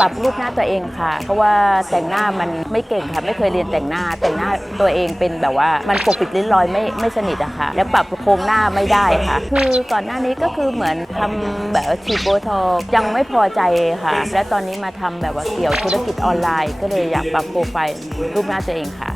ปรับรูปหน้าตัวเองค่ะ เพราะว่าแต่งหน้ามันไม่เก่งค่ะ ไม่เคยเรียนแต่งหน้า แต่งหน้าตัวเองเป็นแบบว่ามันปกปิดลิ้นรอยไม่ไม่สนิทอะค่ะ แล้วปรับโครงหน้าไม่ได้ค่ะ คือก่อนหน้านี้ก็คือเหมือนทำแบบฉีดโบท็อกยังไม่พอใจค่ะ และตอนนี้มาทำแบบว่าเกี่ยวธุรกิจออนไลน์ ก็เลยอยากปรับโปรไฟล์รูปหน้าตัวเองค่ะ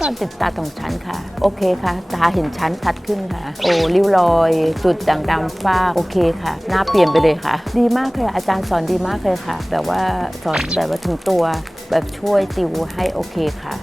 ตอนติดตาของฉันค่ะ โอเคค่ะ ตาเห็นชั้นชัดขึ้นค่ะ โอ้ริ้วรอย จุดด่างดำฝ้าโอเคค่ะ หน้าเปลี่ยนไปเลยค่ะ ดีมากเลยอาจารย์สอนดีมากเลยค่ะ แบบว่าสอนแบบว่าถึงตัว แบบช่วยติวให้โอเคค่ะ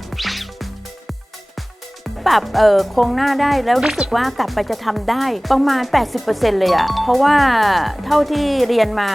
ปรับเออโครงหน้าได้แล้วรู้สึกว่ากลับไปจะทำได้ประมาณ 80%เลยอะเพราะว่าเท่าที่เรียนมา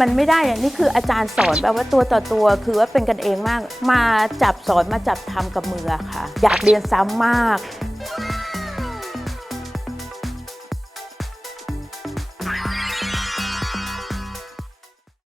มันไม่ได้นี่คืออาจารย์สอนแบบว่าตัวต่อตัว คือว่าเป็นกันเองมาก มาจับสอนมาจับทำกับมืออะค่ะ อยากเรียนซ้ำมาก